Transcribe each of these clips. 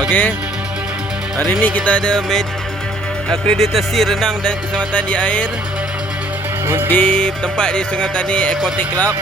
Okey. Hari ni kita ada med akreditasi renang dan keselamatan di air di tempat di Sungai Tani Aquatic Club.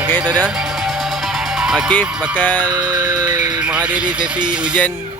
Okey, tu dah. Akif bakal menghadiri sesi ujian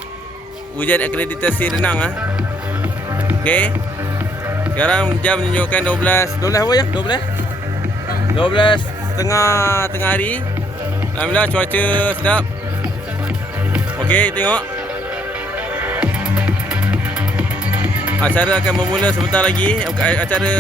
ujian akreditasi renang ah. Okey. Sekarang jam menunjukkan 12 12 apa ya? 12 12 setengah tengah hari Alhamdulillah cuaca sedap Okey tengok Acara akan bermula sebentar lagi. Acara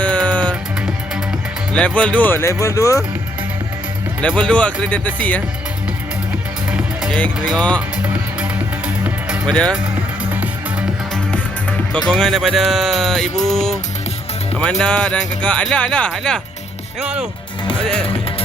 Level 2 Level 2 Level 2 akreditasi ya. Okey kita tengok. Apa dia? Sokongan daripada Ibu Amanda dan kakak. Alah, Alah, Alah. Tengok tu.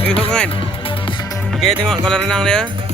Bagi sokongan. Okey, tengok kolam renang dia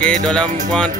Okey, dalam kurang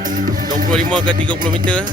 25 ke 30 meter.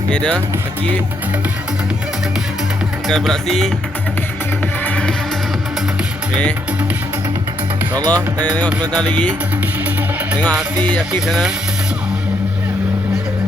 Okey dah, Akif Akan beraksi. Okey. InsyaAllah, kita tengok sebentar lagi. Tengok aksi Akif sana.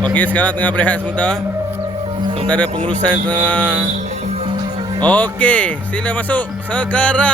Okey, sekarang tengah berehat sebentar. Sementara pengurusan tengah. Okey, sila masuk sekarang